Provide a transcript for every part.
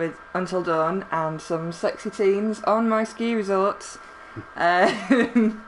with Until Dawn and some sexy teens on my ski resorts. Um,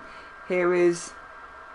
here is,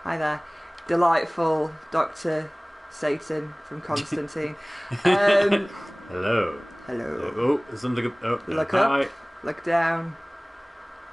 hi there, delightful Dr. Satan from Constantine. Um, Hello. hello. Oh, there's something. Oh, Look hi. up. Look down.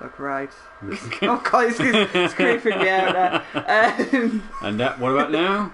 Look right. oh god, it's, it's creeping me out now. Um, And that. What about now?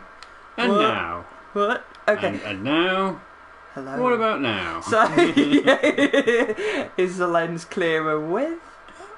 And What? now. what? Okay. And, and now. Hello. What about now? So, is the lens clearer with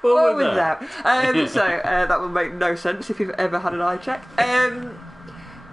What or without? Um, so uh, that would make no sense if you've ever had an eye check. Um,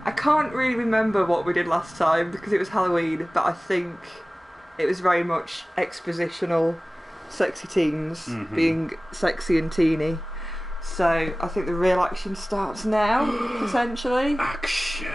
I can't really remember what we did last time because it was Halloween, but I think it was very much expositional, sexy teens Mhm. being sexy and teeny. So I think the real action starts now, potentially. Action.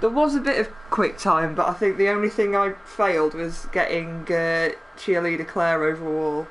There was a bit of quick time, but I think the only thing I failed was getting uh, cheerleader Claire over a wall.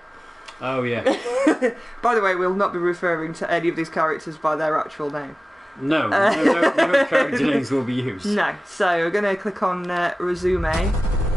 Oh yeah. By the way, we'll not be referring to any of these characters by their actual name. No, Uh, no, no, no character names will be used. No, so we're going to click on uh, resume.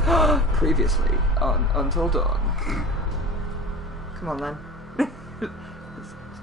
Previously on Until Dawn. Come on then.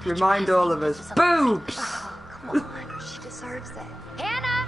Remind all of us. Boobs! Oh, come on. She deserves it. Hannah!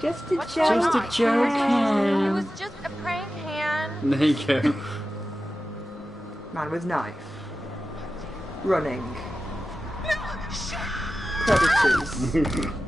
Just a What's joke. Just a on? joke, It Han. was just a prank, Han. There you go. Man with knife. Running. No! Predators.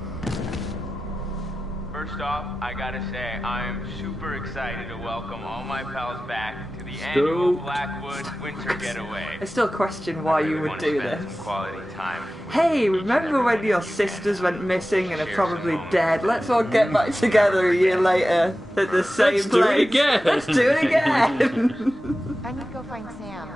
First off, I gotta say, I am super excited to welcome all my pals back to the Stoked. annual Blackwood Winter Getaway. I still question why you would do this. Quality time. Hey, remember when your sisters went missing and are probably dead? Let's all get back mm. together a year later at the same Let's do place. it again. Let's do it again. I need to go find Sam.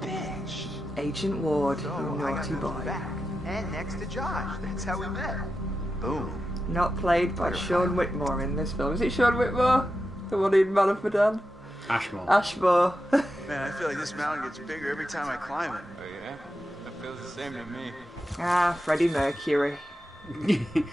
Bitch. Agent Ward, So you naughty boy. back. And next to Josh. That's how we met. Boom. Not played by Sean Whitmore in this film. Is it Sean Whitmore? The one in Man of Medan? Ashmore. Ashmore. Man, I feel like this mountain gets bigger every time I climb it. Oh yeah? That feels the same to me. ah, Freddie Mercury. Bond,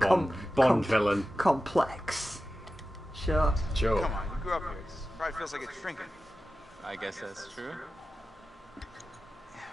Com- Bond com- villain. Complex. Sure. Sure. Come on, you grew up here. This probably feels like it's shrinking. I guess that's true.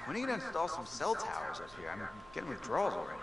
When are you gonna install some cell towers up here? I'm getting withdrawals already.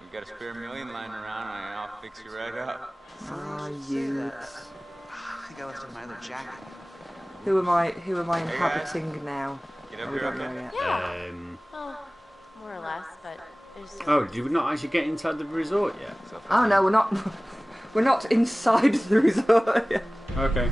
You got a spare million lying around, and I'll fix you right up. Ah, you. I think I left in my other jacket. Who am I? Who am I guys. inhabiting now? Get up we here, don't know okay? yet. Yeah. Um, Oh, more or less, but oh, did we not actually get inside the resort yet? Oh no, we're not. We're not inside the resort. yet. Okay.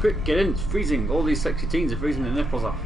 Quick, get in. It's freezing. All these sexy teens are freezing their nipples off.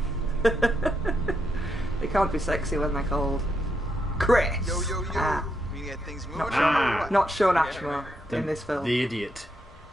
they can't be sexy when they're cold. Chris. Yo, yo, yo. Ah, get things not or Ah. not Shawn Ashmore The- in this film. The idiot.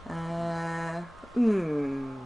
Uh, hmm.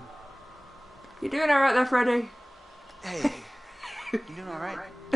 You doing all right there, Freddie? Hey, you doing all right?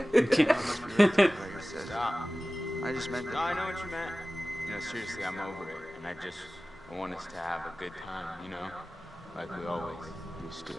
I just meant No. I know what you meant. You know, seriously, I'm over it, and I just I want us to have a good time, you know, like we always used to.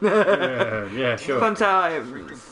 yeah, yeah, sure. Fun Freaking times.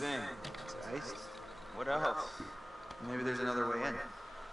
Thing. It's iced. What else? Maybe there's another way in.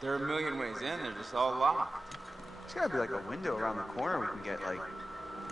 There are a million ways in. They're just all locked. There's gotta be like a window around the corner we can get like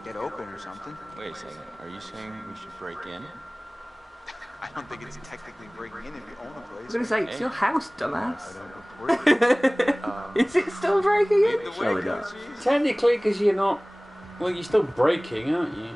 get open or something. Wait a second. Are you saying we should break in? I don't think it's technically breaking in if you own the I was place. gonna say it's your house, I dumbass. don't report it. um, Is it still breaking in? Surely not. Technically, because you're not. Well, you're still breaking, aren't you?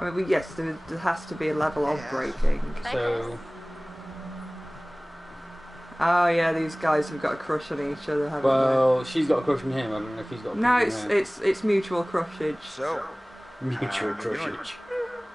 I mean, yes, there, there has to be a level of Yeah. breaking. So. Oh yeah, these guys have got a crush on each other, haven't Well, she's got a crush on him. I don't know if he's got a? No, it's her. it's it's mutual crushage. so, Mutual How you doing? crushage.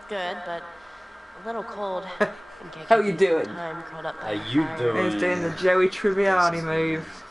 good, but a little cold. How you doing? I'm curled up How you fire. doing? He's doing the Joey Tribbiani move.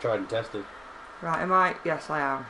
Tried and tested. Right, am I? Yes, I am.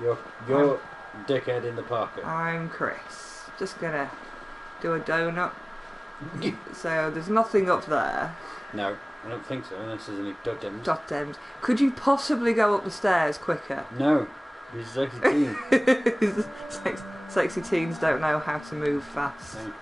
You're, you're dickhead in the parka. I'm Chris. Just gonna do a donut. So there's nothing up there. no, I don't think so, unless there's any totems. Totems. Could you possibly go up the stairs quicker? No, he's a sexy teen. Sex, sexy teens don't know how to move fast. No.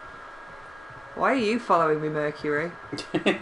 Why are you following me, Mercury?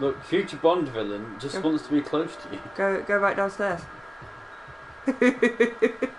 Look, future Bond villain just Go. wants to be close to you. Go go back downstairs.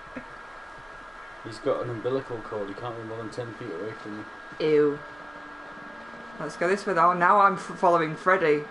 He's got an umbilical cord. He can't be more than ten feet away from you. Ew. Let's go this way now. Now I'm f- following Freddy.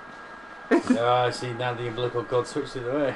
Ah, I see. Now the umbilical cord switched the other way.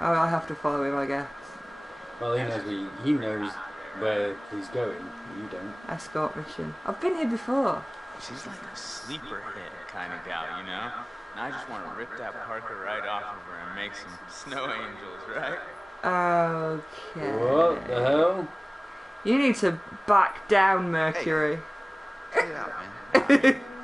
Oh, I have to follow him, I guess. Well, he knows where he, he knows where he's going. You don't. Escort mission. I've been here before. She's like a sleeper hit kind of gal, you know? And I just want to rip that parka right off of her and make some snow angels, right? Okay. What the hell? You need to back down, Mercury. Cut it out,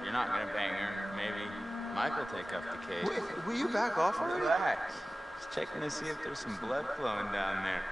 you're not gonna bang her, maybe Mike will take up the case. Wait, will you back off already? Relax. Just checking to see if there's some blood flowing down there.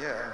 Yeah.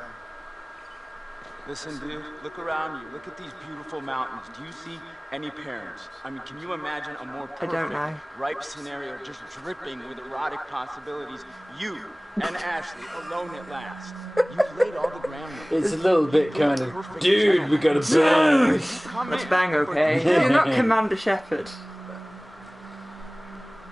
Listen, dude, look around you. Look at these beautiful mountains. Do you see any parents? I mean, can you imagine a more I perfect, don't know. ripe scenario just dripping with erotic possibilities? You and Ashley alone at last. You've laid all the groundwork. It's a little bit kind of, dude, we gotta bang. Let's bang, okay? You're not Commander Shepard.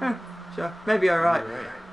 Huh, sure. Maybe alright.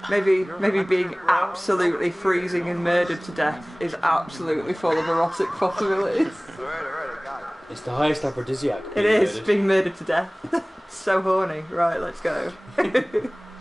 Maybe maybe being absolutely freezing and murdered to death is absolutely full of erotic possibilities. Alright, alright, I got it. It's the highest aphrodisiac. It being is murdered. being murdered to death. so horny. Right, let's go.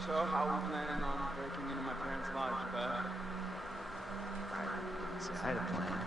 So, how are we planning on breaking into my parents' lodge, bud? Uh, See, I had a plan.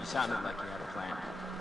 You sounded like you had a plan.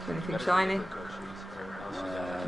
Anything shiny? Uh, uh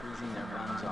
freezing their runs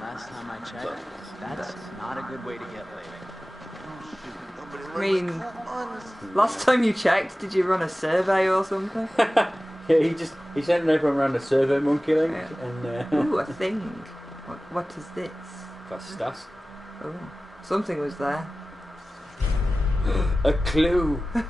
last time I checked, that's not a good way to get laid. I mean, likes cool ones. last time you checked, did you run a survey or something? yeah, he just he sent everyone around a survey monkey link Yeah. and uh, Ooh, a thing. What, what is this? that's Stas. Oh, something was there. A clue.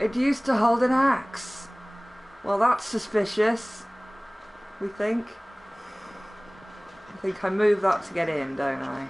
It used to hold an axe. Well, that's suspicious. We think. I think I move that to get in, don't I?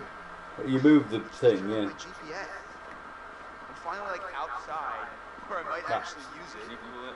You move the thing, The yeah. GPS. I'm finally like outside where I might Yeah. actually use Can it. pull it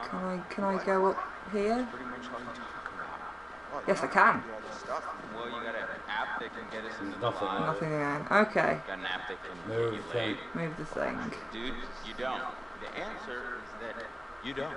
on Can? I can I go up here? Pretty much all you talk about. Yes, I can. do all this stuff. Well, you got an app that can get us into Nothing. lodge. Nothing again. Okay. Got an app that can Move get you thing. Move the thing. Dude, you don't. The answer is that you don't.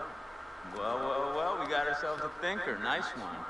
Well, well, well, we got ourselves a thinker. Nice one.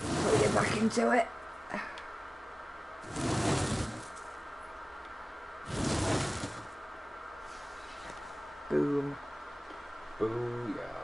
Put you back into it. Boom. Booyah.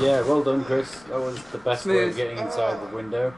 Yeah, well done, Chris. That was the best way of getting inside the window.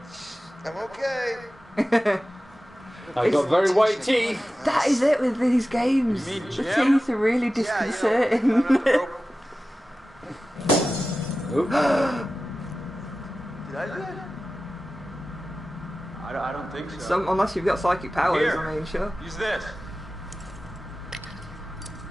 I'm okay. I've got very white teeth. That is it with these games. Mean the Jim? teeth are really Yeah, you know, disconcerting. climbing up the rope. Oop. Did I do that? I don't, I don't think so. Some, unless you've got psychic powers, Here. I mean, sure. Use this.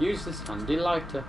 Use this handy lighter.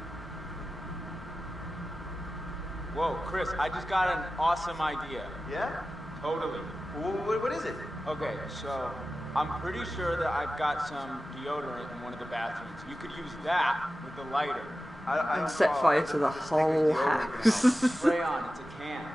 Whoa, Chris, I just got an awesome idea. Yeah? Totally. Wh- wh- what is it? Okay, so I'm pretty sure that I've got some deodorant in one of the bathrooms. You could use that with the lighter. I, I And set fire to the this thing with whole house. Spray on, it's a can.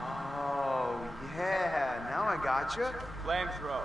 Oh, yeah. Now I gotcha. Flamethrower.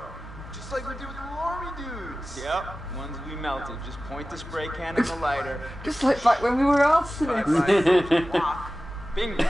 Just like we do with the army dudes. Yep, ones we melted. Just point the spray can in the lighter. Just like back when we were Five, arsonists. five, lock. Bingo.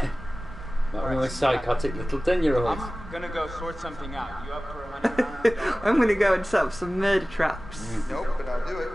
That was a psychotic little ten-year-old. I'm gonna go sort something out. You up for a hundred? I'm gonna go and set up some murder traps. Mm. Nope, but I'll do it.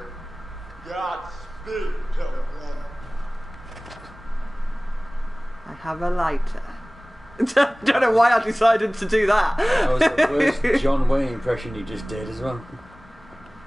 Godspeed, Telegram. I have a lighter. Don't know why I decided to do that. That was the worst John Wayne impression you just did as well.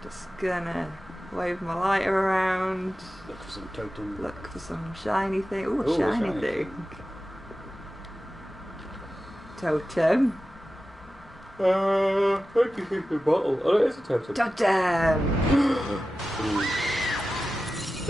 Just gonna wave my lighter around, Look for some totem. look for some shiny thing. Ooh, Ooh, a shiny, shiny thing. Totem. Uh, where do you think the bottle? Oh, it is a totem. Totem!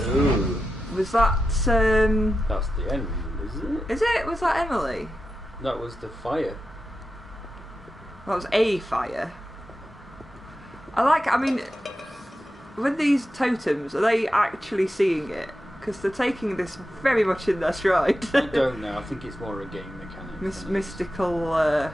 Ooh. Was that, um. That's the end. Is it? Is it? Was that Emily? That was the fire. That was a fire. I like. I mean, with these totems, are they actually seeing it? Because they're taking this very much in their stride. I don't know. I think it's more a game mechanic. Mys- than it is- mystical uh,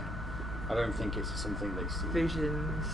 I don't think it's something they see. visions.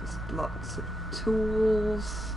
Just lots of tools.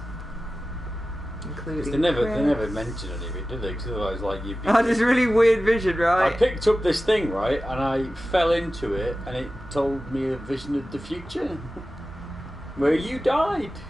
including. They never, they never mention any of it, do they? Because otherwise, like you'd be. I had this really weird vision, right? I picked up this thing right, and I fell into it, and it told me a vision of the future, where you died.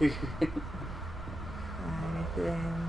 Anything?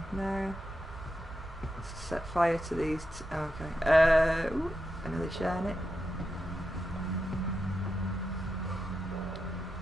No. Set fire to these. T- oh, okay. Uh, ooh, another shine it.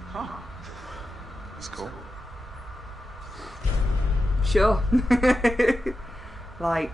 Huh. That's cool. Sure. like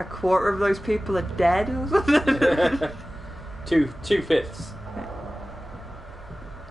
a quarter of those people are dead or something. two, two fifths.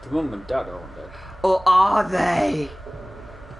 The mum and dad aren't dead. or are they?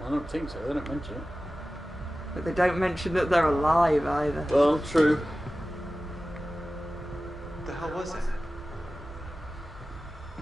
I don't think so. They don't mention it. But they don't mention that they're alive either. Well, true. The hell was it?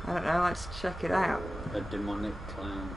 I don't know. Let's check it out. A demonic clown.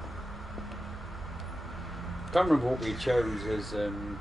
Can't remember what we chose as. um...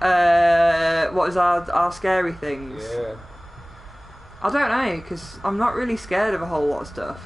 Uh, what is our our scary things? Yeah. I don't know because I'm not really scared of a whole lot of stuff.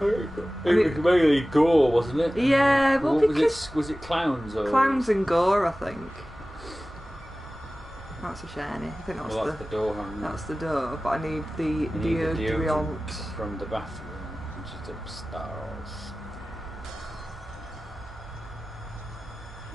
It was mainly gore, wasn't it? Yeah, well, what was because it? Was it clowns or clowns and gore, I think. That's a shiny. I think that's Well, the that's the door handle. that's the door, but I need the You need the deodorant. from the bathroom, which is upstairs.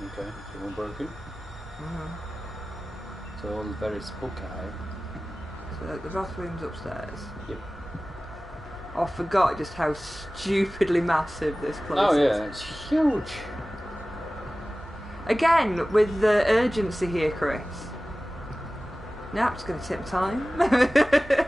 Okay, so one broken. Mhm. So all very spooky. So the bathroom's upstairs. Yep. Oh, I forgot just how stupidly massive this place Oh is. yeah, it's huge. Again, with the urgency here, Chris. Now it's going to tip time.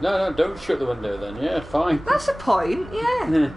No, no, don't shut the window then. Yeah, fine. That's a point, yeah. yeah,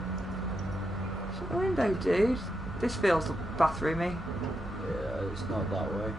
Shut the window, dude. This feels bathroomy, Yeah, it's not that way.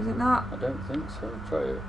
is it not? I don't think so. Try it.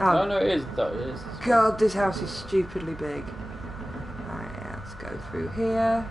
Oh, No, no, it is. That it is. God, this house is stupidly big. Alright, yeah, let's go through here.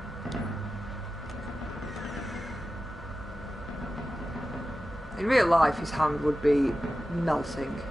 In real life, his hand would be melting.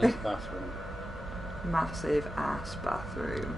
Yes, bathroom. Massive ass bathroom.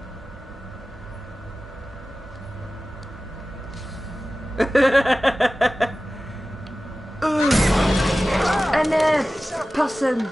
and uh, possum.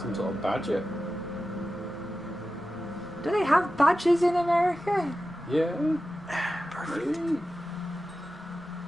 Some sort of badger. Do they have badgers in America? Yeah. Perfect. Maybe.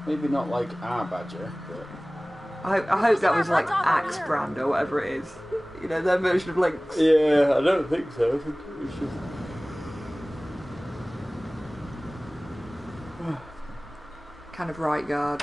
Maybe not like our badger, but I, I hope that was like Axe brand or whatever it is. You know, their version of Lynx. yeah, I don't think so. I think it was just Kind of right guard.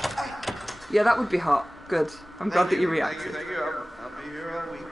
Yeah, that would be hot. Good. I'm glad that you reacted. Thank you, thank you. I'll, I'll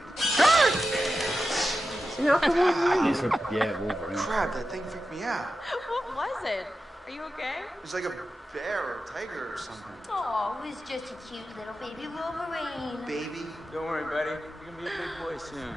be here all week. Is it like a Wolverine? It's yeah, Wolverine. Crap, that thing freaked me out. What was it? Are you okay? It's like a bear or a tiger or something. Oh, it was just a cute little baby Wolverine. Baby. Don't worry, buddy. You're gonna be a big boy soon.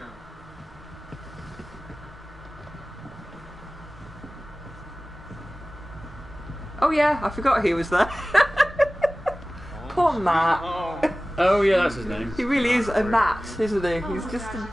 Oh yeah, I forgot he was there. Poor oh. Matt. Oh, Oh yeah, that's his name. He really is a Matt, isn't he? Oh, He's just a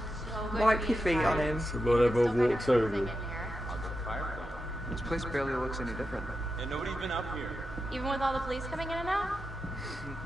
wipe your feet on him. Whatever walks over. I'll get a fire going. This place barely looks any different. Yeah, nobody's been up here. Even with all the police coming in and out?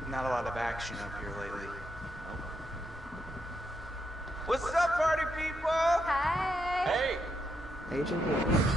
Not a lot of action up here lately. What's up, party people? Hi. Hey, Agent Wolf.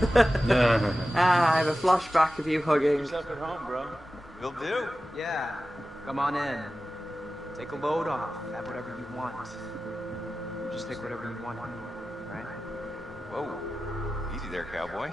Ah, I have a flashback of you hugging. yourself at home, bro. Will do. Yeah, come on in. Take a load off. Have whatever you want. Just take whatever you want, right? Whoa. Easy there, cowboy.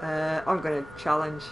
Uh, I'm gonna challenge.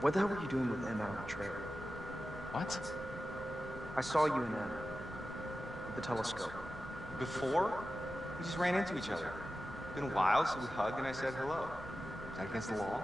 What the hell were you doing with Emma on the trailer? What? I saw you in Emma. With the telescope. Before? We just ran into each other. Been a while, so we hugged and I said hello. Is that against the law?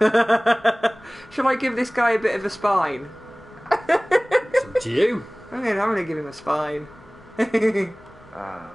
Shall I give this guy a bit of a spine? It's up to you. I'm gonna, I'm gonna give him a spine. Uh,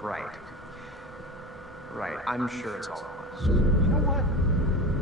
right. Right, I'm sure it's all it was. You know what?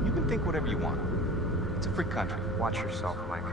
You can think whatever you want. It's a free country. Watch yourself, Mike.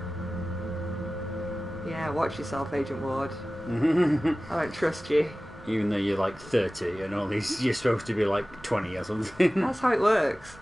yeah, watch yourself, Agent Ward. I don't trust you. Even though you're like 30 and all these, you're supposed to be like 20 or something. That's how it works.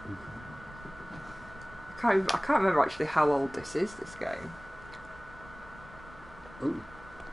I can't, I can't remember actually how old this is, this game. Ooh.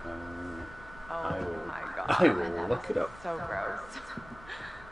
Uh, Oh I will- my god. I will look it up. So gross.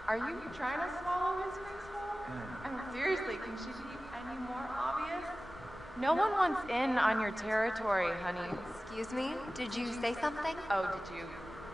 Are you trying to swallow his face hole? I mean, seriously, can she be any more obvious? No one wants in on your territory, honey. Excuse me? Did you say something? Oh, did you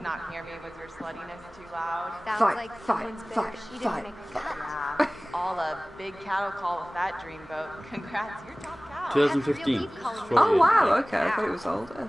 not hear me? Was your sluttiness too loud? Sounds Fight, like fight, someone's fight, she fight, didn't make cut. Yeah, all a big cattle call with that dreamboat. Congrats, you're top cow. 2015. Really calling It's you- Oh wow, okay, I thought it was older.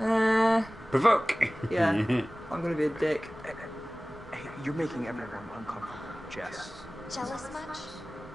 Uh, Provoke! yeah, I'm gonna be a dick. Hey, you're making everyone uncomfortable, Jess. Jealous much?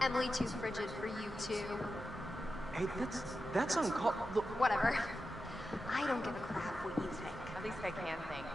Emily too frigid for you too. Hey, that's that's uncalled. Look, Whatever. I don't give a crap what you think. At least I can think.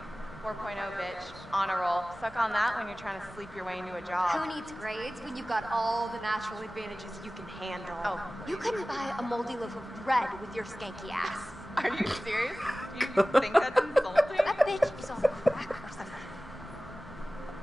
4.0 bitch, honor roll. Suck on that when you're trying to sleep your way into a job. Who needs grades when you've got all the natural advantages you can handle? Oh. You couldn't buy a moldy loaf of bread with your skanky ass. Are you serious? You think that's insulting? That bitch is on crack or something.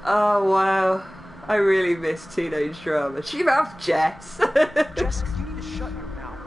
Oh wow, I really miss teenage drama. She mouth Jess. Jess, you need to shut your mouth,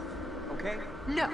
okay? No.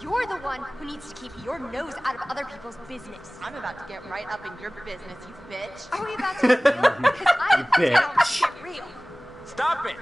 You're the one who needs to keep your nose out of other people's business. I'm about to get right up in your business, you bitch. Are we about to get real? Because I'm down to bitch. get real. Stop it!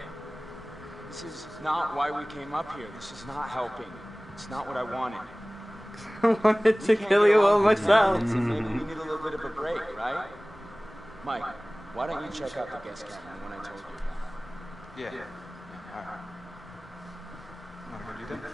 This is not why we came up here. This is not helping. It's not what I wanted. I wanted to kill you all along for 10 myself. minutes and Maybe we need a little bit of a break, right? Mike, why don't you check out the guest cabin when I told you? Yeah. yeah. All right. Want to go do that?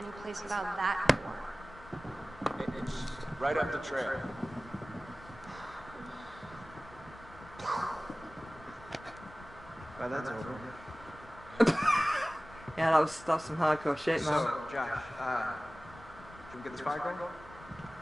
Any place without that? It- It's right up the trail. Well, that's over. Yeah, that was that's some hardcore shit, man. So, Josh, uh, should we get this fire going?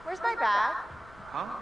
Where's my bag? Huh?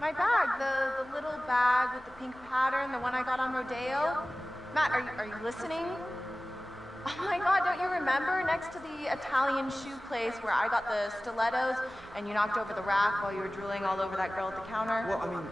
My bag, the, the little bag with the pink pattern, the one I got on Rodeo. Matt, are you, are you listening? Oh my god, don't you remember next to the Italian shoe place where I got the stilettos and you knocked over the rack while you were drooling all over that girl at the counter? Well, I mean,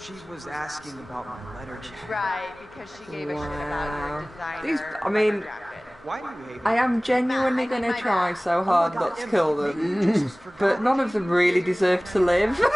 she was asking about my letter jacket. Right, because she gave a shit about your Wow. designer. These- I mean- jacket. Why do you hate me? I am genuinely Matt, I need gonna try so hard Oh not to kill them, maybe you just forgot. but none of them really deserve to live.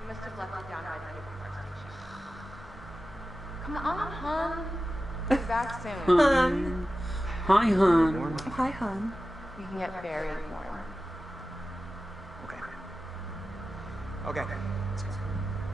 You must have left it down by the Newport station. Come on, hon. Be back soon. um, Hi, hon. hi, hon. We can get very warm. Okay. Okay.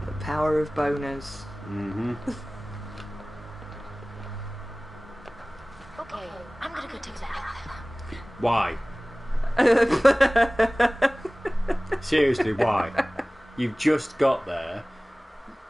The power of boners. Mm-hmm. Okay, I'm gonna go take a bath. Why? Seriously, why? You've just got there.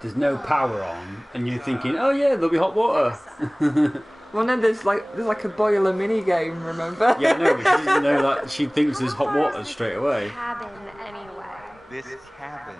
There's no power on, and you're thinking, "Oh yeah, there'll be hot water." Well, no, there's like there's like a boiler mini game. Remember? yeah, no, but she doesn't know that. She thinks there's hot water straight away. Cabin, anyway. This cabin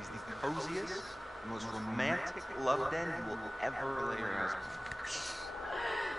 is the coziest, most romantic love den you will ever lay your eyes on.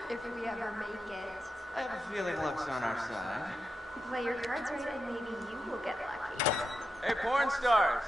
If we ever make it. I have a feeling luck's on our side. Play your cards right and maybe you will get lucky. Hey, porn stars!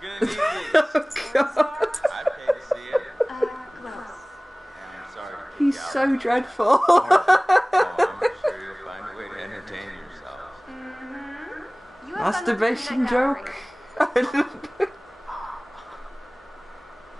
Gonna need these. oh God, I'd pay to see it. Uh, close. Yeah, I'm sorry. to he's freak out. so dreadful. Oh, I'm sure you'll find a way to entertain yourselves. You have fun with Masturbation that gallery. joke.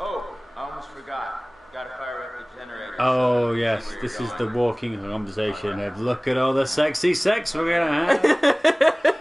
Oh, I almost forgot. Gotta fire up the generator. Oh so yes, this is the walking conversation of look at all the sexy sex we're gonna have.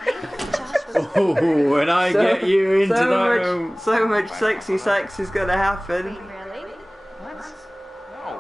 Josh was oh, when I So- get you into so that much, room. so much sexy sex is gonna happen.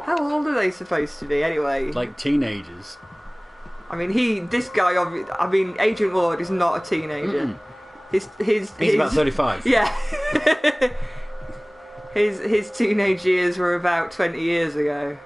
How old are they supposed to be anyway? Like teenagers. I mean, he, this guy, I mean, Agent Ward is not a teenager. His, his, He's his, about 35. Yeah. his his teenage years were about twenty years ago.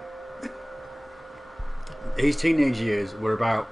His teenage years were about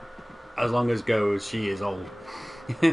as long as go as she is old.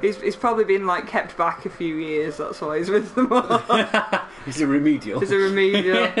He's, he's probably been like kept back a few years. That's why he's with them all. He's a remedial. He's a remedial.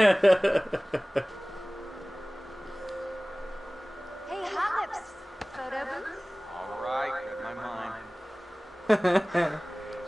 Hey, Hot Lips. Photo booth? All right, read my mind.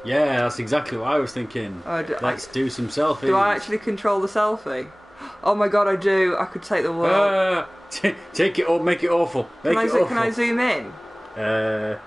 yeah, that's exactly what I was thinking. Oh, do, Let's do some selfies. do I actually control the selfie? Oh my god, I do. I could take the world. Ah, t- take it or make it awful. Make can, I, it zo- awful. can I zoom in? Uh,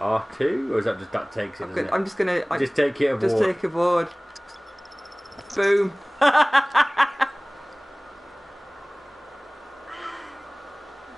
R two or is that just that takes it? I'm, doesn't it? I'm just gonna I, just take it just take a board. Boom.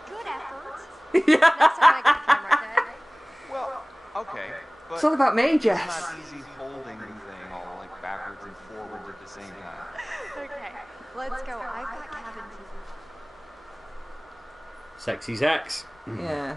Good effort. That's how I get the camera good. Well, okay, but It's all about me, it's Jess. not easy holding the thing all like backwards and forwards at the same time. Okay, let's go. I've got cabin fever. Sexy sex. Yeah.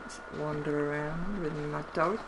Let's wander around with my torch,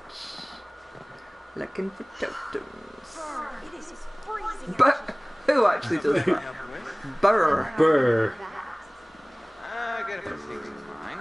looking for totems. It is freezing. But who actually does that? Burr. Burr. Ah, I got a few things in mind.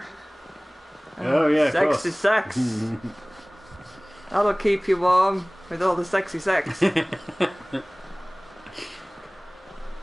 Oh, oh yeah, of course. is sex. That'll keep you warm with all the sexy sex.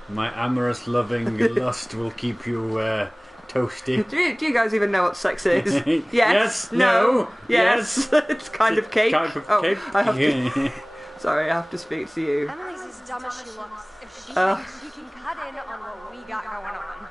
My amorous loving lust will keep you uh, toasty. do, you, do you guys even know what sex is? Yes. Yes, No. no, Yes. it's kind of cake. Kind of oh, cake. I have to. Sorry, I have to speak to you. Emily's as dumb as she looks. If she Uh. thinks she can cut in on what we got going on.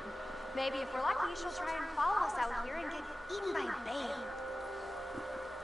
Maybe if we're lucky, she'll try and follow us out here and get eaten by a bear.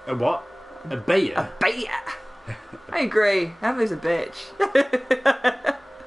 A what? A bear? A bear. I agree. Emily's a bitch.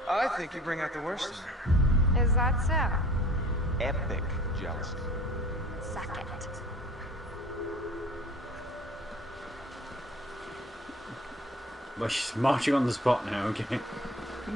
I think you bring out the worst in her. Is that so? Epic jealousy. Suck it. Well, she's marching on the spot now. Okay,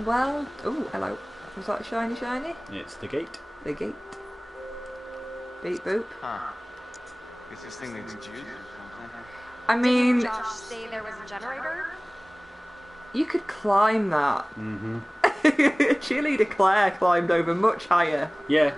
well, oh, hello. Was that shiny, shiny? it's the gate. The gate. Beep boop. Huh. Is this thing needs juice or? I mean, Josh say there was a generator? you could climb that. Mm-hmm. Cheerleader Claire climbed over much higher. Yeah.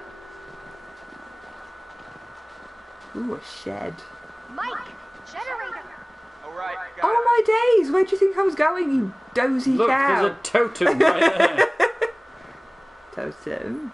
Ooh, a shed. Mike! Generator! All right, got Oh my days! Where do you think I was going, you dozy Look, cow? there's a totem right there. Totem.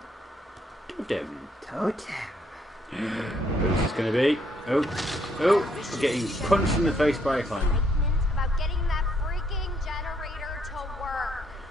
totem. Totem. Who's this going to be? Oh, oh, getting punched in the face by a clown.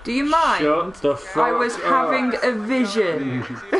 Do you mind? Shut the fuck I was up. having a vision.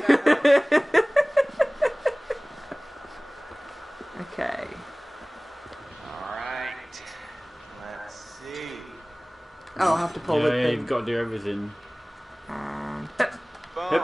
okay. All right. Let's see. Oh, I'll have to pull Yeah, the yeah, thing. you've got to do everything. And Boom.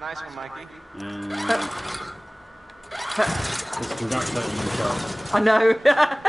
Nice one, Mikey. And just congratulating yourself. I know.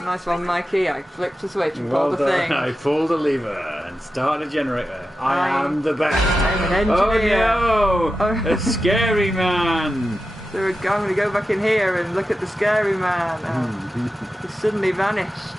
Woo! You are nice one, Mikey. I flipped the switch and Well pulled the done. thing. I pulled a lever and started a generator. I I- am the best. I'm an Oh no! Oh. A scary man. So I'm going to go back in here and look at the scary man. Oh, he suddenly vanished.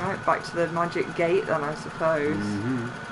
Alright, back to the magic gate then, I suppose. Mhm. Do-do-do-do-do-do-do.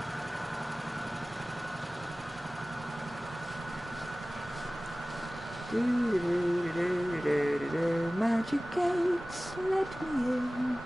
Magic gates, let me in.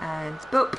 And boop,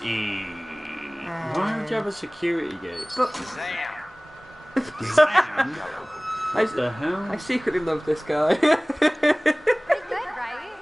Eh. Why would you have a security gate? boop. Zam? I, What the hell? I secretly love this guy. pretty good, right?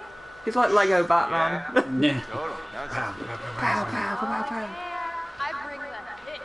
He's like Lego Batman. Yeah. Totally. That Pow, pow, pow, pow. I bring the hit.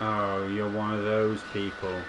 Oh, you're one of those people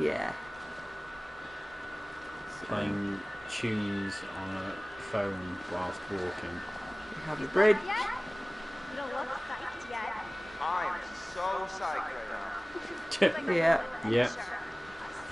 Yeah. Playing tunes on a phone whilst walking. We have the bridge. Yet? You don't look psyched yet. I am so psyched right now. Yeah. yeah.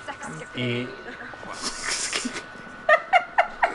Sex Eh.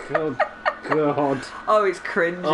God. God. Oh, it's cringy, isn't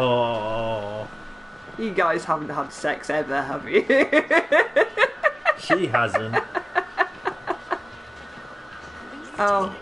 Oh. it? You guys haven't had sex ever, have you? She hasn't. oh.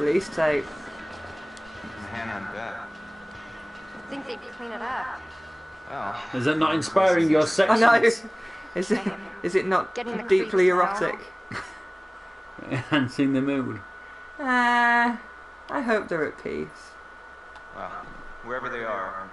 Police tape. Hand on deck. I think they'd clean it up. Well, Is that not inspiring your sex? I know. Is it, is it not Getting deeply erotic? Enhancing the mood. Uh, I hope they're at peace. Well, wherever they are, I'm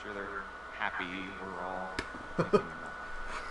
sure they're happy we're all.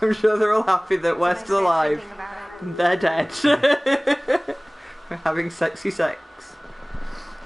I'm sure they're all happy that we're still alive. thinking about it. and They're dead. we're having sexy sex.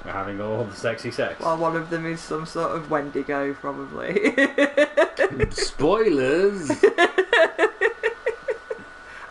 We're having all the sexy sex. Well, one of them is some sort of Wendigo, probably. Spoilers.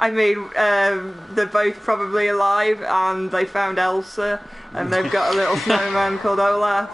I mean, um, they're both probably alive, and they found Elsa, and they've got a little snowman called Olaf.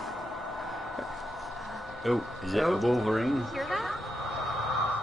oh, is it Oh. a Wolverine? Hear that?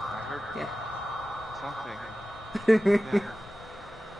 I heard Yeah. something. Yeah.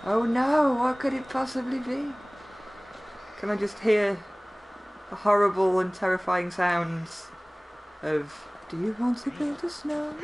Oh no, what could it possibly be? Can I just hear the horrible and terrifying sounds of Do you want to build a snowman?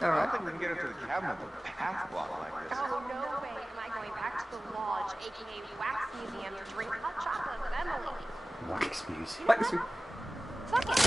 I Alright. think we can get into the cabin with a path block like this. Oh, no way am I going back to the lodge, aka Wax Museum, to drink hot chocolate with Emily. Wax Museum? Wax- Fuck it.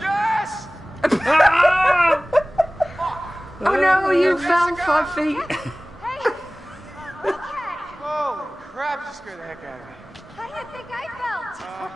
Jess! Ah! Oh no, oh, you fell five feet! Hey! Uh, okay. Holy crap, you scared the heck out of me. How do you think I felt? Uh,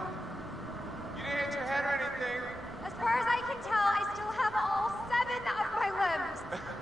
you didn't hit your head or anything. As far as I can tell, I still have all seven of my limbs.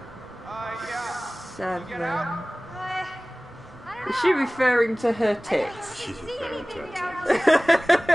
Uh, yeah. Seven. I, I don't know. Is she referring to her tits? really She's see referring to her down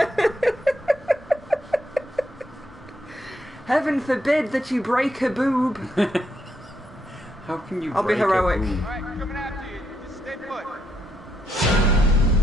here. Heaven forbid that you break a boob. How can you? I'll be break a heroic.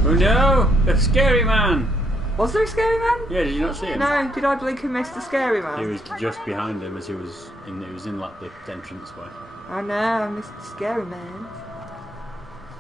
Oh no! The scary man. Was there a scary man? Yeah, did you not see him? No, did I blink and miss the scary man? He was just behind him as he was in. He was in like the entrance way. Oh no, I missed the scary man.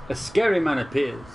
A scary man appears.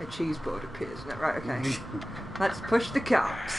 A cheese board appears. No, right, okay. Let's push the cart.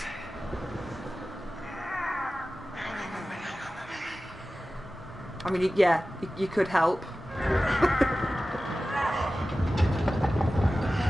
I mean, yeah, you, you could help.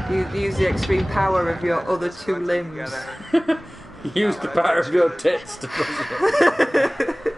you use the extreme power of your other two limbs. Use the power of your tits to push it.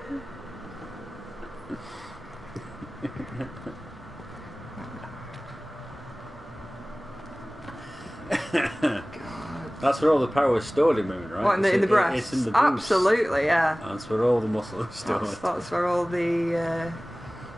That's where all the power is stored in women, right? What in the, in the breast? It's in the boobs. Absolutely, yeah. That's where all the muscle is stored. That's, that's where all the uh,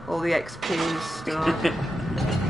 all the XP is stored.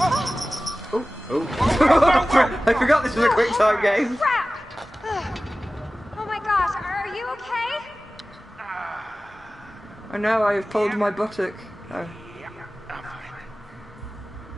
Oh, I forgot this was a quick time game. Oh, crap! Oh my gosh, are you okay? I know I have pulled my buttock. Oh.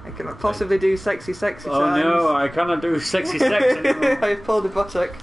I cannot possibly do sexy, sexy oh times. no! I cannot do sexy sex anymore. I have pulled a buttock.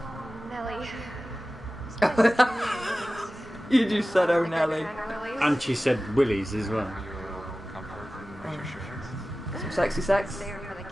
Oh, Nelly. You just said, oh Nelly. And she said willies as well. Comfort and reassurance. Some sexy sex. There for the.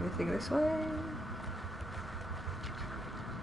Anything this way?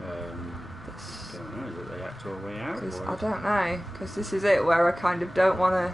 Um, This. don't know. Is it the actual way out? 'Cause Or I don't know, because this is it where I kind of don't want to.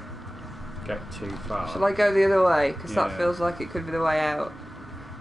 get too far. Shall I go the other way? Because that feels like it could be the way out.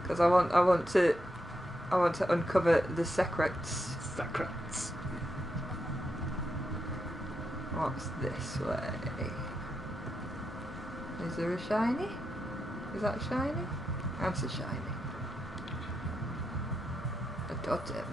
Because I want, I want to, I want to uncover the secrets. Secrets. What's this way? Is there a shiny? Is that shiny? That's a shiny. A totem.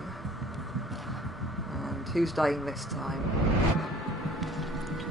And who's dying this time?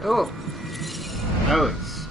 Oh, No, it's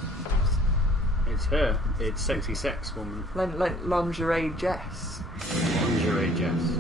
it's her. It's sexy sex woman. lin- lin- lingerie Jess. Lingerie Jess.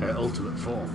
Her ultimate form.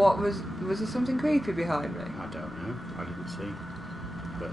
What was was there something creepy behind me? I don't know. I didn't see. But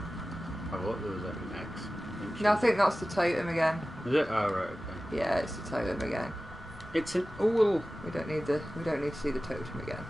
I thought there was like an X. No, I think that's the totem again. Is it? Oh right. Okay. Yeah, it's the totem again. It's an oh. We don't need the we don't need to see the totem again.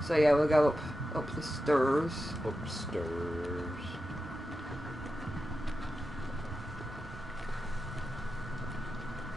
So yeah, we'll go up up the stairs. Upstairs.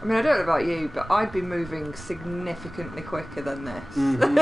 I mean, I don't know about you, but I'd be moving significantly quicker than this. Mm-hmm.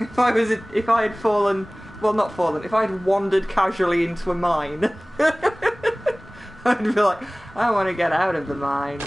if I was, if I had fallen, well, not fallen, if I had wandered casually into a mine, I'd be like, I want to get out of the mine now.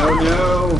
Oh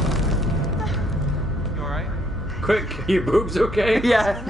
You alright? no! Quick, are your boobs okay? Yeah.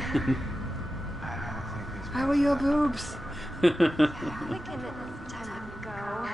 I don't think How are your boobs? We can it's time to go.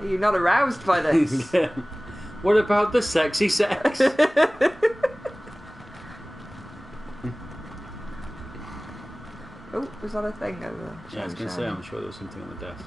Are you not aroused by this? Yeah. What about the sexy sex? oh, was that a thing over there? yeah, I was going to say. I'm sure there was something on the desk.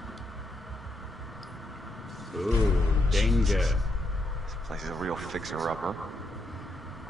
Ooh, danger. This place is a real fixer-upper.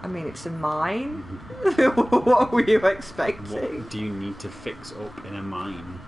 I mean, it's a mine. Mm-hmm. what were you expecting? What do you need to fix up in a mine?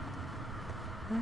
Uh,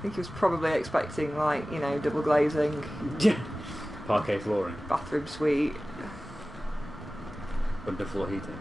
I think he was probably expecting, like, you know, double glazing, Yeah. Parquet flooring, bathroom suite. underfloor heating.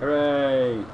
Hooray!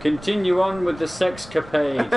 Continue on with the sexcapade.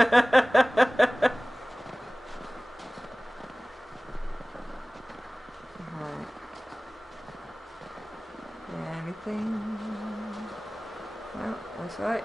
Right. Anything? No, that's right.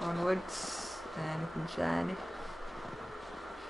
Onwards. Anything shiny?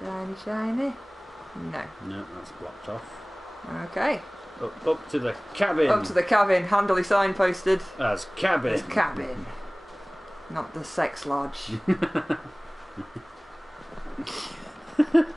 Shiny, shiny? No. no, that's blocked off. Okay. Up, up to the cabin. Up to the cabin, handily signposted. As cabin. As cabin. Not the sex lodge.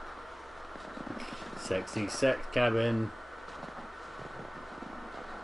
Sexy sex cabin.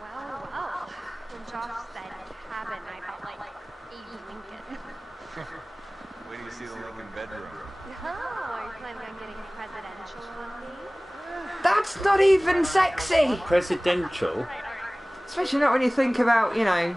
Well, well. When Josh said cabin, I felt like Abe Lincoln. Wait till you see the Lincoln bedroom. Oh, are you planning on getting presidential on me? That's not even sexy! Presidential. Especially not when you think about, you know,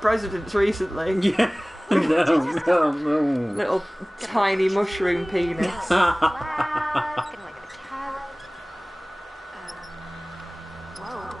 presidents recently. Yeah. no, no, no. Little tiny mushroom penis. Black and like a cat. Um, whoa.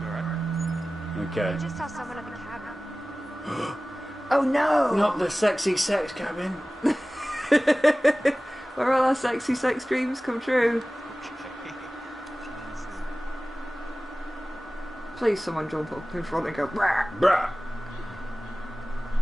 You alright? Okay. I just saw someone at the cabin. Oh no! Not the sexy sex cabin. Where all our sexy sex dreams come true. Please, someone jump up in front and go. "Rah." Bruh.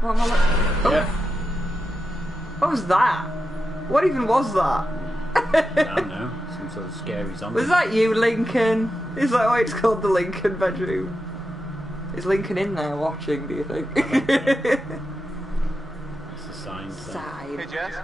What, am I like- oh, Yeah. what was that? What even was that? I don't know. Some sort of scary zombie. Was that you, Lincoln? Is that why it's called the Lincoln bedroom? Is Lincoln in there watching? Do you think? It's a sign. saying- Side Hey, Jess.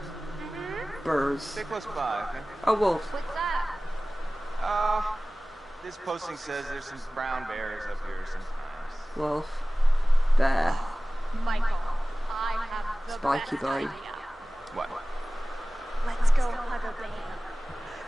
burrs. Stay close by, okay? Oh, wolf. What's that? Uh, this posting says there's some brown bears up here sometimes. Wolf. Bear. Michael, I have the Spiky best boy. idea. What? Let's go hug a bear.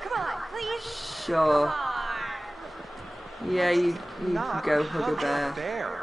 Come on, please. Sure. Come on. Yeah, you, you can go hug a hug bear. bear.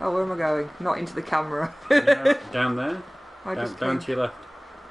Oh, where am I going? Not into the camera. Yeah, down there. I Down, just down to your left.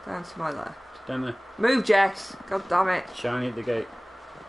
down to my left. Down there. Move, Jess! God damn it. Shiny at the gate.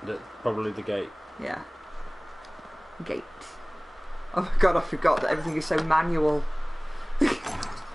The, probably the gate. Yeah. Gate. Oh my god, I forgot that everything is so manual.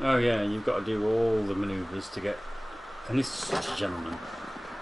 Oh yeah, you've got to do all the manoeuvres to get. And he's such a gentleman.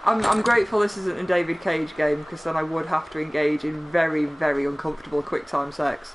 I'm, I'm grateful this isn't a David Cage game because then I would have to engage in very, very uncomfortable quick time sex.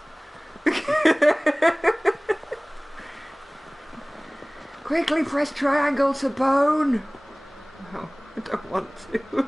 Quickly press triangle to bone! No, I don't want to.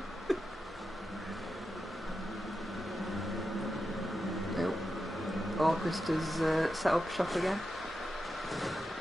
nope. August has uh, set up shop again.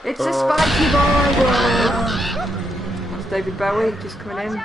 It's a spiky boy! That's David Bowie just coming in.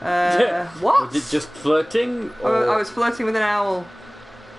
Uh, what? Was it just flirting? I Or... I was flirting with an owl.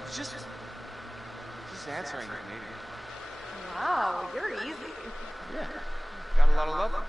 It's just, just answering if needed. Wow, you're easy. Yeah. Got a lot of love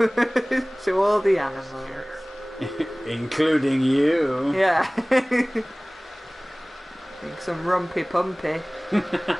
to give. to all the animals. Including you. Yeah. Think some rumpy pumpy.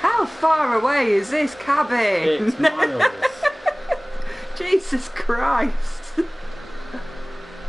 How far away is this cabin? It's miles. Jesus Christ.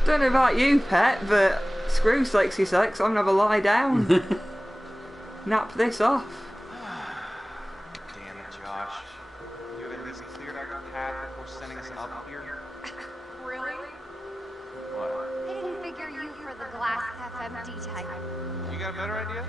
Don't know about you, pet, but screw sexy sex. I'm gonna have a lie down. Nap this off. Got a better idea?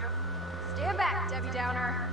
Stand back, Debbie Downer.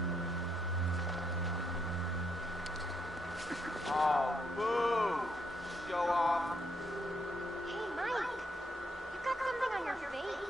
Oh, boo! Show off. Hey, Mike. You've got something on your face.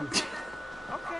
Okay.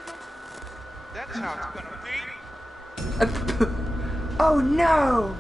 That's how it's gonna be. Oh no!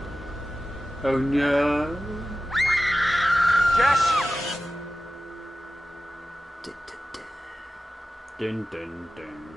oh no. Jess! Dun dun dun.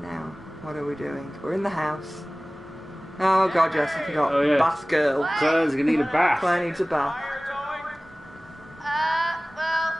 Now, what are we doing? We're in the house. Oh god, yes, I forgot. Oh. Bath girl. Claire's gonna need a bath. Claire needs a bath. Fire going? Uh, well,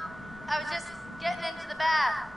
I was just getting into the bath.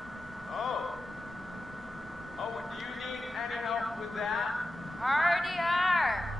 Oh. Oh, and do you need any help with that? Already are.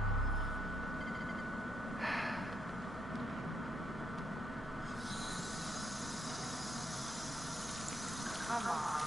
Come on.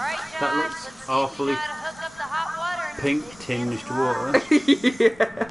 All right, Josh, That looks let's see awfully if you know how to hook up the hot water and pink tinged water. water. yeah.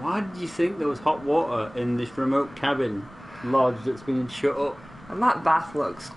Why did you think there was hot water in this remote cabin lodge that's been shut up? And that bath looks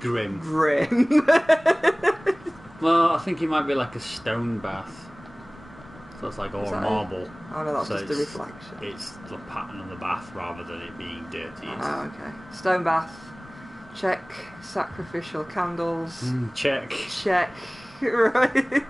Grim. grim. Well, I think it might be like a stone bath. So it's like all that it? marble. oh no, that's So just a it's- reflection. It's the pattern on the bath rather than it being dirty. Oh, okay. Stone bath. Check. Sacrificial candles. Mm, check. Check. Right.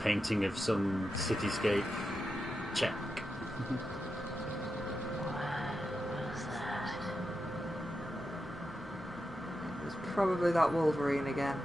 Painting of some cityscape. Check. Where was that? It's probably that Wolverine again.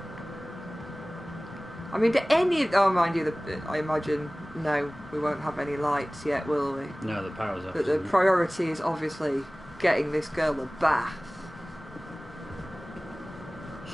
I mean, do any? Oh, mind you, the, I imagine no, we won't have any lights yet, will we? No, the power's off. But the priority is obviously getting this girl a bath.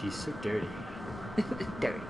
She's so dirty. Dirty.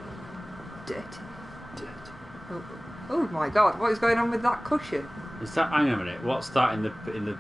Dirty. Dirty. Oh, oh my god, what is going on with that cushion? Is that? Hang on a minute. What's that in the in the?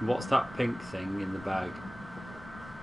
What's that pink thing in the bag?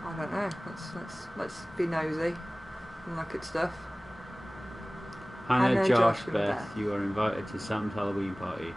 I don't know. Let's let's let's be nosy and look at stuff. Hannah, Hannah, Josh, Josh, Beth, Beth. you are invited to Sam's Halloween party.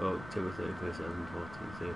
Oh, October 31st, 2014, 13.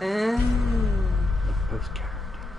Oh, A postcard.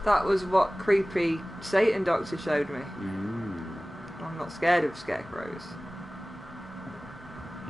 That was what creepy Satan Doctor showed me. Mm. I'm not scared of scarecrows.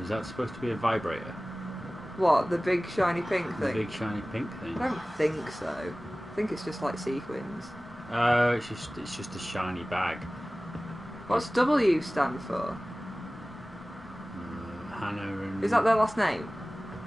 Is that supposed to be a vibrator? What the big shiny pink thing? The big shiny pink thing? I don't think so. I think it's just like sequins. Uh, it's just it's just a shiny bag. What's W stand for? Uh, Hannah and Is that their last name?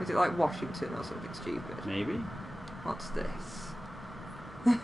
Is it like Washington or something stupid? maybe? What's this?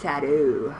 Tattoo.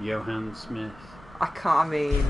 Johann Smith. I can't. I mean,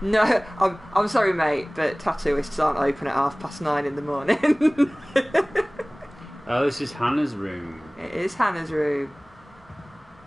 no. I'm. I'm sorry, mate, but tattooists aren't open at half past nine in the morning. Oh, this is Hannah's room. it is Hannah's room.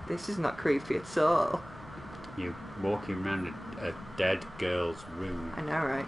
This is not creepy at all. You're walking around a, a dead girl's room. I know, right?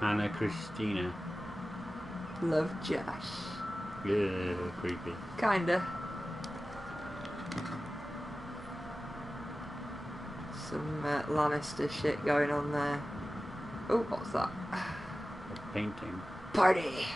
Hannah Christina. Love Josh. Yeah, creepy. Kinda. Some uh, Lannister shit going on there. Oh, what's that? A Painting. Party.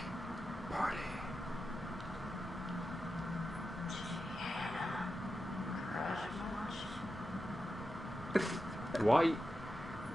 Party. Why?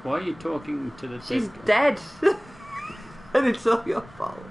Why are you talking to the She's dead. and it's all your fault.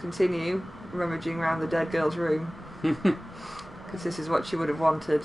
Right, let's continue rummaging around the dead girl's room. Because this is what she would have wanted.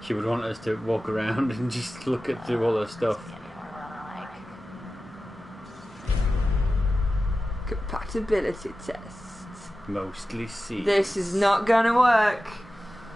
She would want us to walk around and just look at through all her stuff. Compatibility test. Mostly see. This is not gonna work.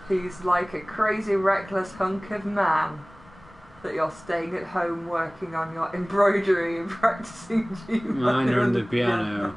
He's like a crazy, reckless hunk of man. that you're staying at home working on your embroidery and practicing G Minor on the piano.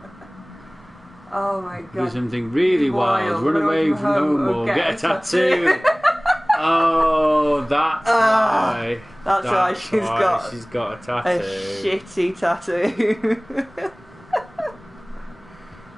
Oh my god. Do something really wild. Wild. Run away from home or get a tattoo. oh, that's Ah, why. That's why she's why got She's got a tattoo. a shitty tattoo.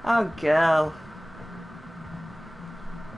oh girl.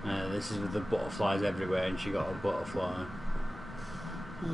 Uh, this is with the butterflies everywhere, and she got a butterfly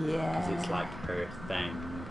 Yeah. because it's like her thing.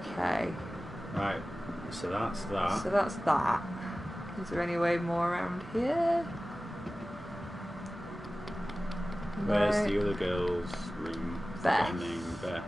Okay. Right. So that's that. So that's that. Is there any way more around here? Where's No. the other girl's room? Name, Beth.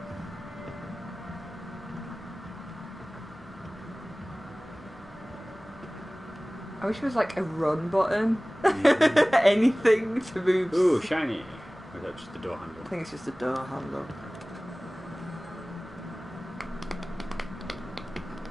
I wish it was like a run button. Mhm. Anything to move. Ooh, shiny. Or is that just the door handle? I think it's just the door handle.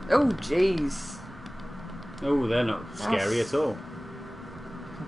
Oh, jeez. Oh, they're not scary That's- at all.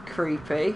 Creepy.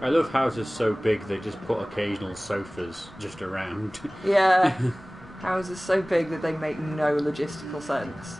I love houses so big they just put occasional sofas just around. Yeah. Houses so big that they make no logistical sense.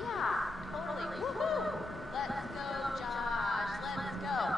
Yeah, totally. Woohoo! Let's go, Josh. Let's go.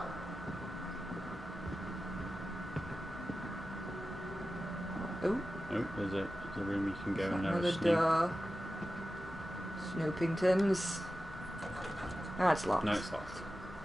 Oh, oh, there's a, there's a room you can go and have another a snoop. door. Snoopingtons. That's locked. No, it's locked.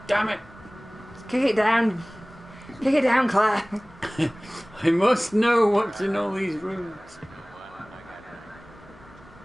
Damn it! Kick it down. Kick it down, Claire. I must know what's in all these rooms.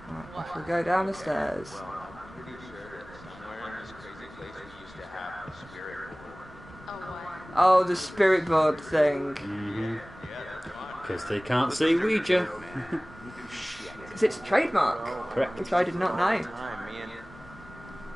Right, off we go down the stairs. Well, I'm pretty sure that somewhere in this crazy place we used to have a spirit board. Oh. The spirit board thing. Mm-hmm. Because they can't see Ouija. Because it's a trademark, Correct. which I did not know. Time, me and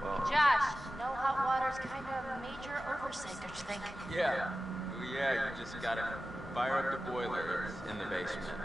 well, Josh, no hot water's kind of a major oversight, don't you think? Yeah. Well, yeah, you just gotta fire up the boiler. It's in the basement.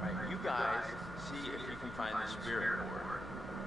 Right, you guys see if you can find the spirit board.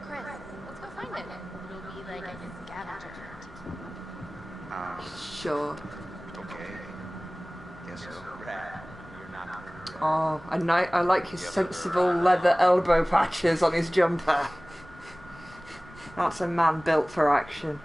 Chris, let's go find it. It'll be like a scavenger hunt. um, Sure. okay. Guess so. Rat, Oh, I, ni- I like his sensible leather elbow patches on his jumper. That's a man built for action.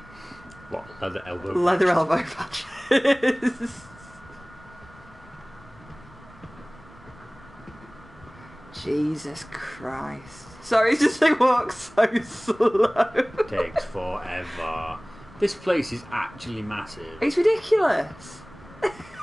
What? Leather elbow? Leather elbow patches. Jesus Christ. Sorry, it's just they walk so slow. Takes forever. This place is actually massive. It's ridiculous.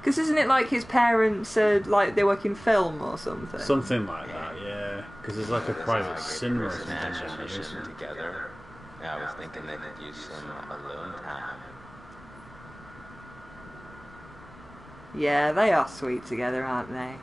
Because isn't it like his parents are like they work in film or something? Something like that, yeah. Because there's like a private Like cinema or something down are here, isn't sitting there? together. Yeah, I was thinking they could use some alone time. Yeah, they are sweet together, aren't they?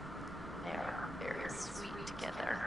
They're very sweet together.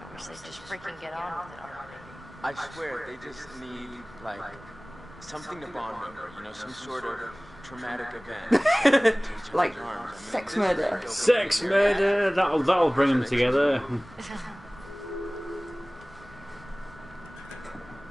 I wish they'd just freaking get on with it already. I swear, they just need, like, something to bond over, you know, some sort of traumatic event. To each other's Like arms. I mean, sex murder. Sex murder! That'll, that'll bring them together.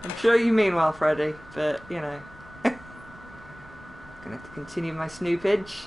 I'm sure you mean well, Freddy, but you know. Gonna have to continue my snoopage.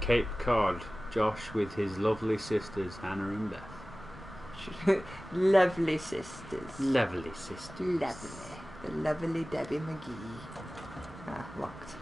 Cape Cod. Josh with his lovely sisters, Hannah and Beth. Lovely sisters. Lovely sisters. Lovely. The lovely Debbie McGee. Ah, locked.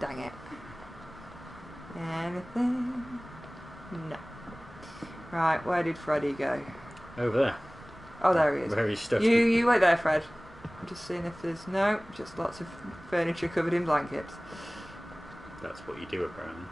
Dang it. Anything? No. Right, where did Freddy go? Over there. Oh, there he is. Where he's stuffed. You, you wait there, Fred. I'm just seeing if there's no, just lots of furniture covered in blankets. That's what you do, apparently.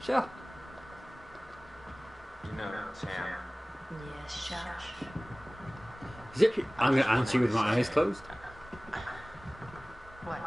Sure. You know, Sam, Yes, Josh. Is it? I'm going to answer you with my eyes closed. What?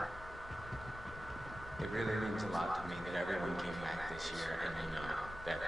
It really means a lot to me that everyone came back this year and you know that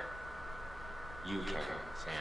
you came, Sam.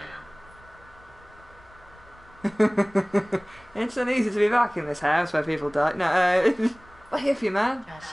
it's not easy to be back in this house where people die. No, uh, we're here for you, man. Josh,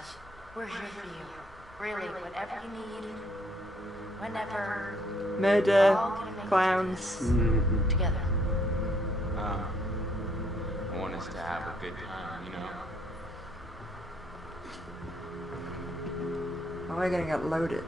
we're here for you. Really, whatever you need. Whenever. we're Murder, all gonna make it through clowns. Mhm. Together. Um, want us to have a good time, you know? Are we gonna get loaded?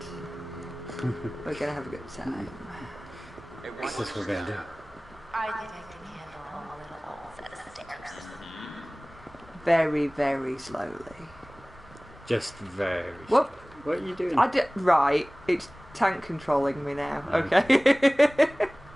We're gonna have a good time. Hey, What's this we're gonna do? I think I can handle a little set of stairs. Very, very slowly. Just very. Whoop! What are you doing? I did right. It's tank controlling me now. Oh. Okay.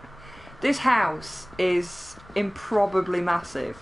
this house is improbably massive.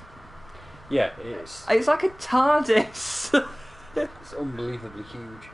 Yeah, it is. It's like a TARDIS. It's unbelievably huge.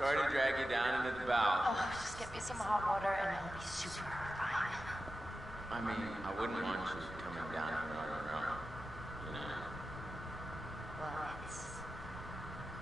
Sorry to drag you down into the bow. Oh, just get me some hot water and I'll be super fine. I mean, I wouldn't want you coming down here on your own. You know? Well, it's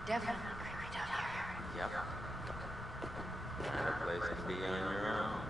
definitely creepy down here. Yep. Not a place to be on your own.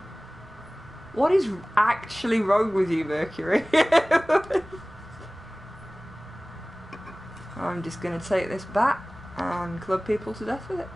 what is actually wrong with you, Mercury? I'm just gonna take this bat and club people to death with it.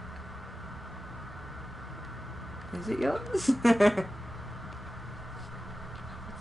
Is it yours? What's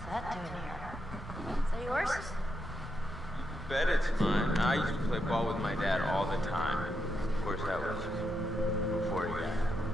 that doing here? Is that yours? You bet it's mine. I used to play ball with my dad all the time. Of course, that was before he got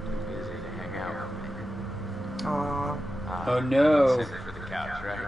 too busy to hang out with me. Aww. Ah, Oh, no. Save for the couch, right?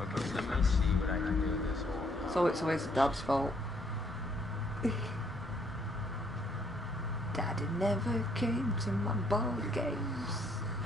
Okay, let me see what I can do with this whole. So it's always Dad's fault. Daddy never came to my ball games.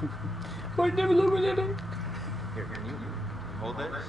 I never look at it. Here, can you hold this?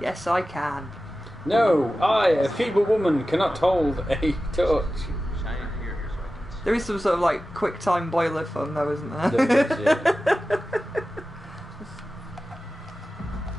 Yes, I can. No, I, a feeble woman, cannot hold a torch. Shine it here so I can see. There is some sort of like quick time boiler fun though, isn't there? There is, yeah.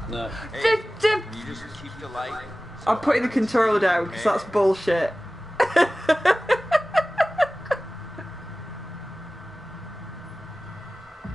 No. Hey, Dip, dip. can you just keep the light? So I'm putting the I controller down because that's bullshit.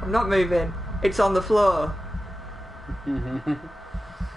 I'm not moving. It's on the floor.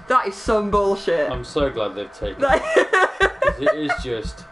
that is some bullshit. I'm so glad they've taken it. it is just,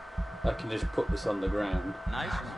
I can just put this on the ground. Nice one.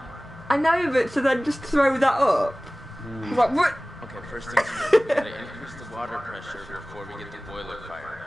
I know, but to then just throw that up. Hmm. Like, what? Okay, first things first. We gotta increase the water pressure before we get the boiler fired up. Sounds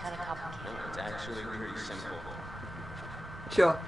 kind of complicated. It's actually pretty simple. Sure.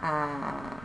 Ah.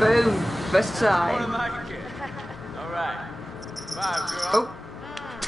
Boom. First time. All right. Five, girl.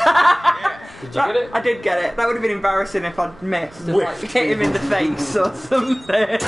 Oh. Yeah. Did you That- get it? I did get it. That would have been embarrassing if I'd missed and like, hit him in the face or something.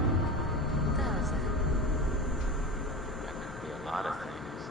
What the hell that? That could be a lot of things.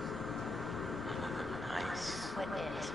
nice. What is?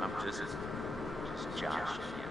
I'm just, just joshing you.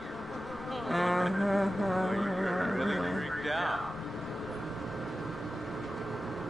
You're really freaked out.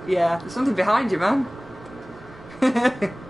yeah, there's something behind you, man. Don't move. Nothing behind you. Yeah, right.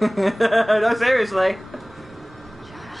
no, seriously. Josh.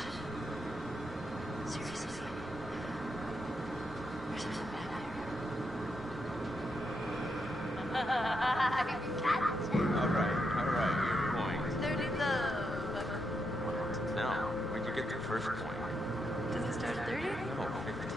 Seriously. There's something back All right, all right. Your point. there. 30 love. What? No. Where'd you get the first point? Does it start at 30? No, 15.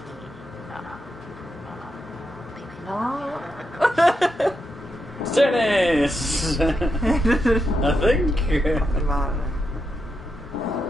Tennis! I think.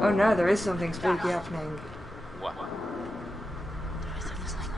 oh no, there is something spooky happening. What? Something's like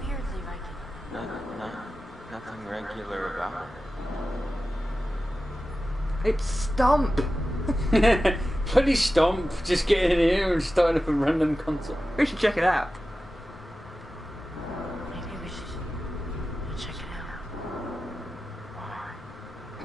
weirdly regular. No, no, nothing regular about it. It's Stomp. Bloody stomp, just getting in here and starting up a random concert. We should check it out. Maybe we should check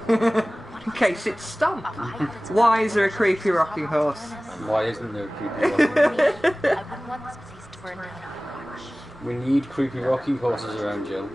it out. In case it's Stomp. I hope it's Why is there a creepy rocking horse? Why isn't there a creepy rocking I wouldn't want this place to burn down on my watch. We need creepy rocking horses around, Jill.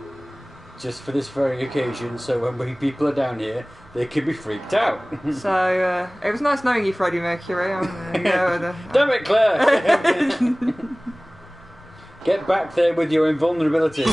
just for this very occasion, so when we people are down here, they can be freaked out. So uh, it was nice knowing you, Freddie Mercury. I'm gonna go with a- Damn it, Claire! Get back there with your invulnerability.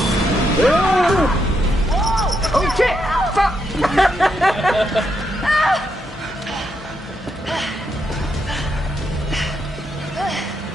Oh shit! Fuck!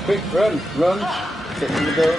Quick, run, run. Get to the door.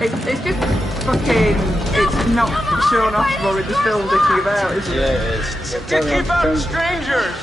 It's, it's just fucking. It's not Shawn Ashmore in this film dicking about, is it? Yeah, it is. You Go keep out strangers!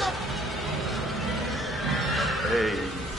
Hey.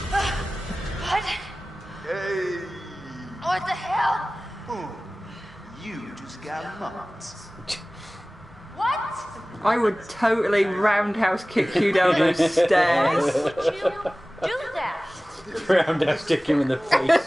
What? Hey. What the hell? Boom. You just got mugged. What? I would totally roundhouse kick you down those stairs. Why Would you do that? Roundhouse stick him in the face.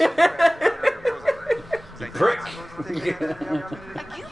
Prick. Are you?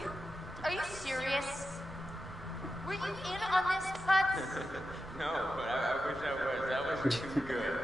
Are you serious? Were you in on this, Putz? No, but I, I wish I was. That was too good.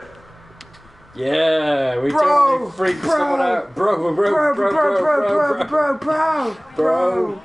Yeah, we Bro, totally freaked bro, someone out. Bro, bro, bro, Bro, bro, bro, bro, bro, bro, Bro. bro.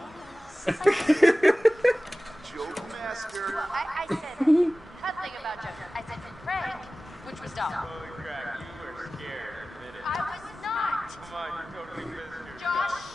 Joke master. Well, I, I said nothing about Joker. I said Craig, which was dumb. Holy crap, you were scared. Admit it. I was not. Come on, you totally missed Josh.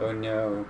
Oh no.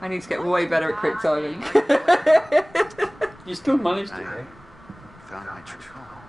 I need to get way better at quick timing. You still managed it, eh? Found my true home.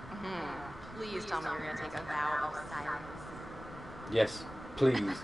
Please tell me you're gonna take a vow of silence. Yes, please.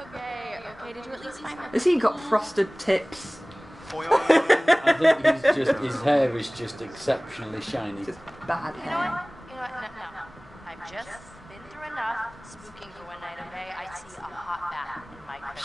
Okay, okay, did you at least find my Has he got frosted tips? I think he's just his hair is just exceptionally shiny. Just bad You know hair. what? You know what? No, no. I've just been through enough spooking for one night, okay? I see a hot bath in my crib.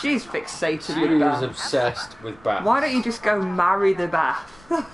She's fixated She with is baths. obsessed with baths. Why don't you just go marry the bath?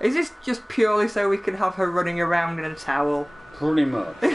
Is this just purely so we can have her running around in a towel? Pretty much.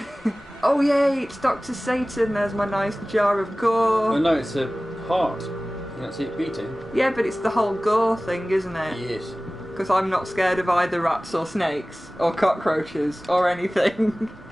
Oh yay, it's Dr. Satan, there's my nice jar of well, gore. no, it's a heart. You can't see it beating. Yeah, but it's the whole gore thing, isn't it? Yes. Because I'm not scared of either rats or snakes, or cockroaches, or anything.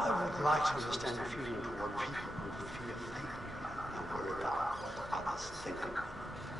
I would like to understand your feeling toward people who fear failure and worry about what others think.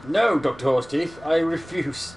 No, Dr. Horseteeth, I refuse.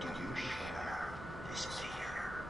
Do you share this fear?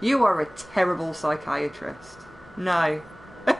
You are a terrible psychiatrist. No.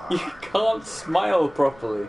you can't smile properly.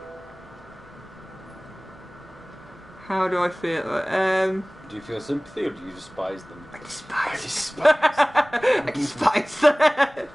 How do I feel? Um, Do you feel sympathy or do you despise them? I despise. Them. Despise I despise them.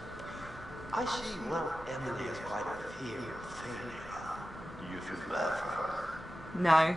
I see well Emily is quite a fear of failure. Do you feel bad for her? No,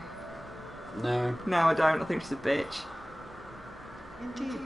No. no, I don't. I think she's a bitch. Indeed.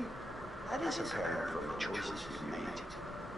That is apparent from the choices you've made.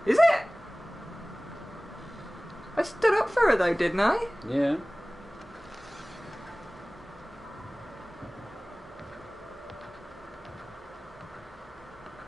Is it? I stood up for her though, didn't I? Yeah.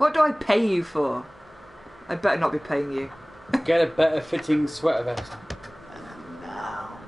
What do I pay you for? I better not be paying you. Get a better fitting sweater vest. And now,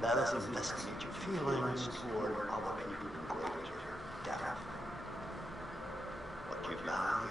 let us investigate your feelings toward other people in greater depth. What you value,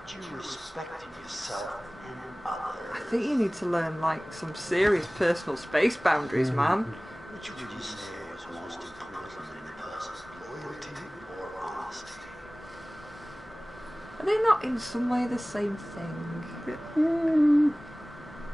what you respect in yourself and I think you need to learn like some serious personal space boundaries, mm. man. Which would you say is most important in a person's loyalty or honesty? Are they not in some way the same thing?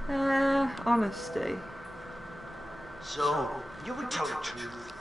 Uh, honesty. So, you would tell the truth,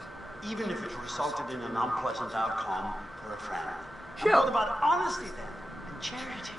even if it resulted in an unpleasant outcome for a friend. And what about honesty then? And charity?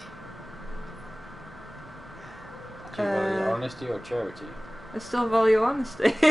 Do you value Uh, honesty or charity? I still value honesty.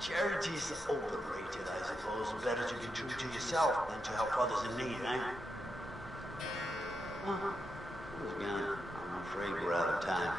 Charity is overrated, I suppose. Better to be true to yourself than to help others in need, eh? Uh-huh. Again, I'm afraid we're out of time.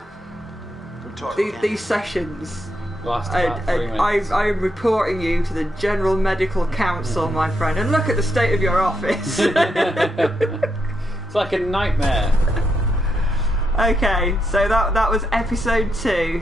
We'll talk these, again. these sessions, Last I, about three I, minutes. I, I'm reporting you to the General Medical Council, my friend, and look at the state of your office. It's like a nightmare. okay, so that that was episode two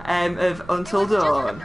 um, of Until it just a Dawn.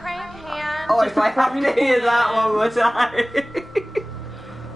Praying hand Oh, if I have to hear that one more time.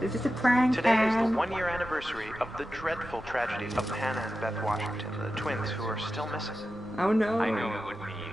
This is this a prank? Today is the one year anniversary of the dreadful tragedy of Hannah and Beth Washington, the twins who are still missing. Oh no. I know it would mean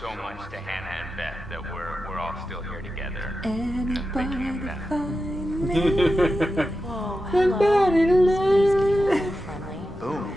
so much to Hannah and Beth that we're we're all still here together. Anybody find me? Whoa, Somebody to love. friendly. Boom.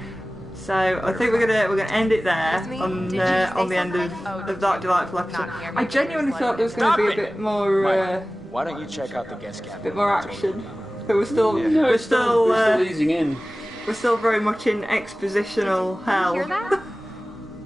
So I think we're gonna we're gonna end it there on Did you uh, on the end of. Oh, of that delightful episode. I genuinely thought there was gonna be a bit more uh, Why don't you check out the guest cabin? A bit more action, but we're still No, we're still, still we're uh, still easing in. we're still very much in expositional hell.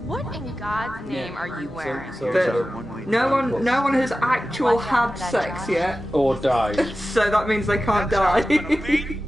What in God's name are you wearing? So, But so, no one no one has actual had sex Josh. yet, or died. so that means they can't die.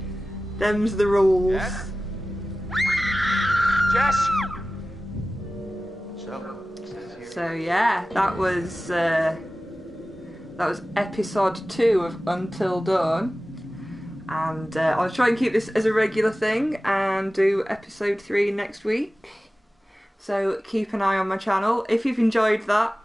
Them's the rules. Jess! So. So yeah, that was uh, that was episode two of Until Dawn, and uh, I'll try and keep this as a regular thing and do episode three next week. So keep an eye on my channel. If you've enjoyed that,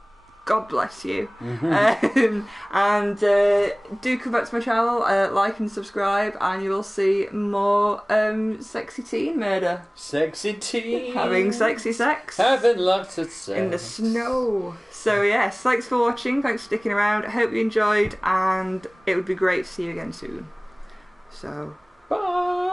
God bless you. Um, and uh, do come back to my channel, uh, like and subscribe, and you will see more um, sexy teen murder Sexy teen. having sexy sex Having lots of sex. in the snow. So yes, thanks for watching. Thanks for sticking around. I hope you enjoyed, and it would be great to see you again soon. So bye.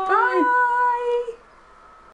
Bye.